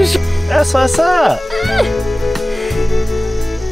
Congratulations! That's what's up.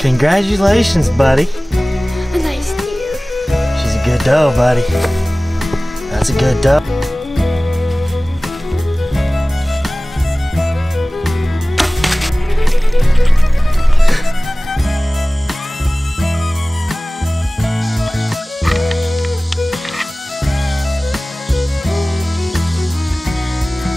Congratulations, buddy. A nice deer. She's a good doe, buddy. That's a good doe.